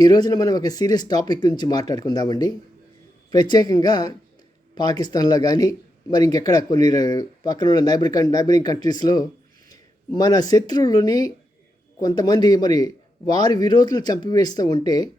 ఈ రోజున మనం ఒక సీరియస్ టాపిక్ గురించి మాట్లాడుకుందామండి. ప్రత్యేకంగా పాకిస్తాన్లో కానీ మరి ఇంకెక్కడ కొన్ని పక్కన ఉన్న నైబర్ నైబరింగ్ కంట్రీస్లో మన శత్రువులని కొంతమంది మరి వారి విరోధులు చంపివేస్తూ ఉంటే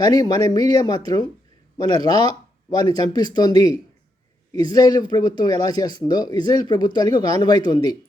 కానీ మన మీడియా మాత్రం మన రా వారిని చంపిస్తోంది. ఇజ్రాయెల్ ప్రభుత్వం ఎలా చేస్తుందో ఇజ్రాయెల్ ప్రభుత్వానికి ఒక ఆనవాయితీ ఉంది.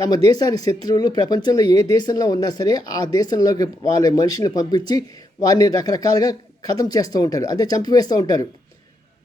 తమ దేశానికి శత్రువులు ప్రపంచంలో ఏ దేశంలో ఉన్నా సరే ఆ దేశంలోకి వాళ్ళ మనుషులను పంపించి వారిని రకరకాలుగా ఖతం చేస్తూ ఉంటారు. అంటే చంపివేస్తూ ఉంటారు.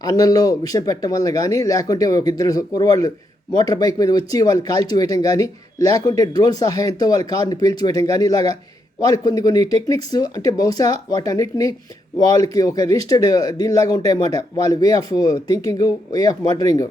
అన్నంలో విషం పెట్టడం వలన కానీ లేకుంటే ఒక ఇద్దరు కురవాళ్ళు మోటార్ బైక్ మీద వచ్చి వాళ్ళు కాల్చివేయటం కానీ లేకుంటే డ్రోన్ సహాయంతో వాళ్ళ కార్ని పీల్చివేయటం కానీ ఇలాగా వాళ్ళు కొన్ని కొన్ని టెక్నిక్స్ అంటే బహుశా వాటన్నిటిని వాళ్ళకి ఒక రిజిస్టర్డ్ దీనిలాగా ఉంటాయన్నమాట. వాళ్ళ way of thinking way of murdering.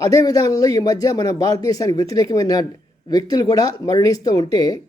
అదే విధానంలో ఈ మధ్య మన భారతదేశానికి వ్యతిరేకమైన వ్యక్తులు కూడా మరణిస్తూ ఉంటే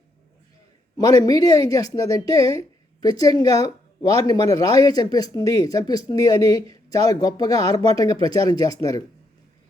మన మీడియా ఏం చేస్తున్నదంటే ప్రత్యేకంగా వారిని మన రాయే చంపేస్తుంది చంపిస్తుంది అని చాలా గొప్పగా ఆర్భాటంగా ప్రచారం చేస్తున్నారు.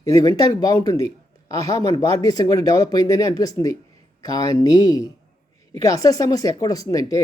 ఇది వినటానికి బాగుంటుంది. ఆహా మన భారతదేశం కూడా డెవలప్ అయిందని అనిపిస్తుంది. కానీ ఇక అసలు సమస్య ఎక్కడ వస్తుందంటే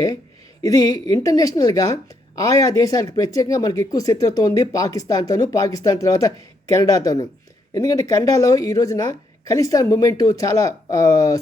ఇది ఇంటర్నేషనల్గా ఆయా దేశాలకు ప్రత్యేకంగా మనకి ఎక్కువ శత్రుత్వం ఉంది. పాకిస్తాన్తోనూ పాకిస్తాన్ తర్వాత కెనడాతోనూ. ఎందుకంటే కెనడాలో ఈ రోజున ఖలిస్తాన్ మూమెంట్ చాలా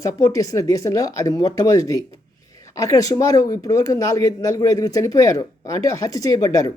సపోర్ట్ చేస్తున్న దేశంలో అది మొట్టమొదటిది. అక్కడ సుమారు ఇప్పటి వరకు నాలుగైదు నలుగురు ఐదుగురు చనిపోయారు. అంటే హత్య చేయబడ్డారు.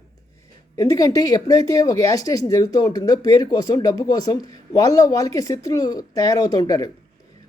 ఎందుకంటే ఎప్పుడైతే ఒక యాజిటేషన్ జరుగుతూ ఉంటుందో పేరు కోసం డబ్బు కోసం వాళ్ళ వాళ్ళకే శత్రులు తయారవుతూ ఉంటారు.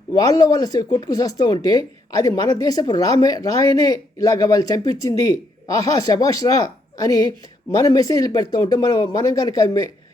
వాళ్ళ వాళ్ళ కొట్టుకు వస్తూ ఉంటే అది మన దేశపు రామే రాయనే ఇలాగ వాళ్ళు చంపించింది. ఆహా శబాష్ రా అని మన మెసేజ్లు పెడుతూ ఉంటే మనం మనం కనుక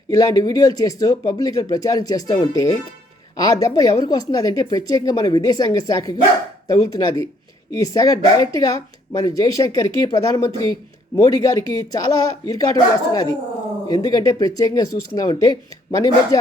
ఇలాంటి వీడియోలు చేస్తూ పబ్లిక్లో ప్రచారం చేస్తూ ఉంటే ఆ దెబ్బ ఎవరికి వస్తున్నదంటే ప్రత్యేకంగా మన విదేశాంగ శాఖకు తగులుతున్నది. ఈ సెగ డైరెక్ట్గా మన జయశంకర్కి ప్రధానమంత్రి మోడీ గారికి చాలా ఇరుకాటం వేస్తున్నది ఎందుకంటే ప్రత్యేకంగా చూసుకున్నామంటే మన ఈ మధ్య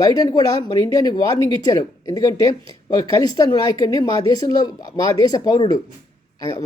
బైడెన్ కూడా మన ఇండియానికి వార్నింగ్ ఇచ్చారు. ఎందుకంటే ఒక ఖలిస్తాన్ నాయకుడిని మా దేశంలో మా దేశ పౌరుడు.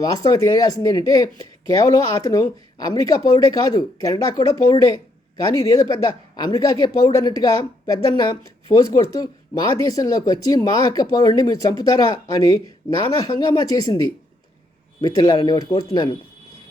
వాస్తవం తెలియాల్సింది ఏంటంటే కేవలం అతను అమెరికా పౌరుడే కాదు కెనడా కూడా పౌరుడే. కానీ ఇదేదో పెద్ద అమెరికాకే పౌరుడు అన్నట్టుగా పెద్దన్న ఫోజ్ కొడుతూ మా దేశంలోకి వచ్చి మా యొక్క పౌరుడిని మీరు చంపుతారా అని నానా హంగామా చేసింది. మిత్రులారని ఒకటి కోరుతున్నాను.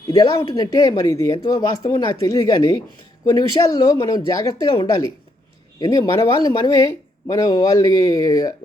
ఇది ఎలా ఉంటుందంటే మరి ఇది ఎంతో వాస్తవం నాకు తెలియదు కానీ కొన్ని విషయాల్లో మనం జాగ్రత్తగా ఉండాలి. ఎందుకంటే మన వాళ్ళని మనమే మనం వాళ్ళని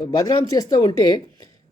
బదనాం చేస్తూ ఉంటే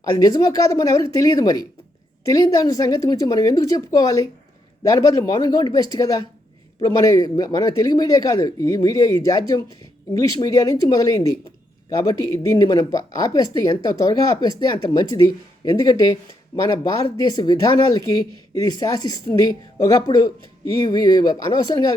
అది నిజమో కాదో మనం ఎవరికి తెలియదు మరి. తెలియని దాని సంగతి గురించి మనం ఎందుకు చెప్పుకోవాలి? దాని బదులు మౌనంగా ఉంటే బెస్ట్ కదా. ఇప్పుడు మన మన తెలుగు మీడియా కాదు ఈ మీడియా ఈ జాడ్యం ఇంగ్లీష్ మీడియా నుంచి మొదలైంది. కాబట్టి దీన్ని మనం ఆపేస్తే ఎంత త్వరగా ఆపేస్తే అంత మంచిది. ఎందుకంటే మన భారతదేశ విధానాలకి ఇది శాసిస్తుంది. ఒకప్పుడు ఈ అనవసరంగా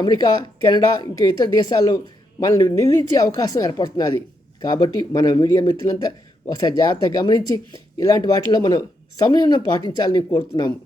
అమెరికా కెనడా ఇంకా ఇతర దేశాల్లో మనల్ని నిందించే అవకాశం ఏర్పడుతున్నది. కాబట్టి మన మీడియా మిత్రులంతా ఒకసారి జాగ్రత్తగా గమనించి ఇలాంటి వాటిలో మనం సమయం పాటించాలని కోరుతున్నాము.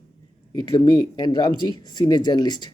ఇట్లు మీ ఎన్ రామ్జీ సీనియర్ జర్నలిస్ట్.